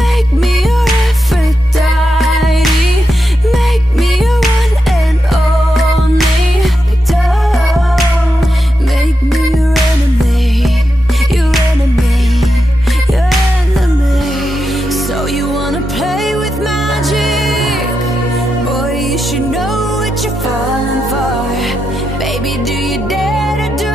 make me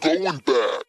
going back.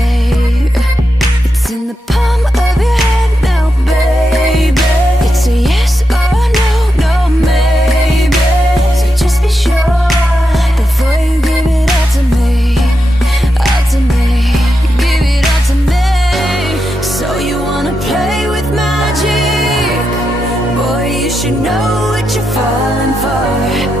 you know what you're falling for.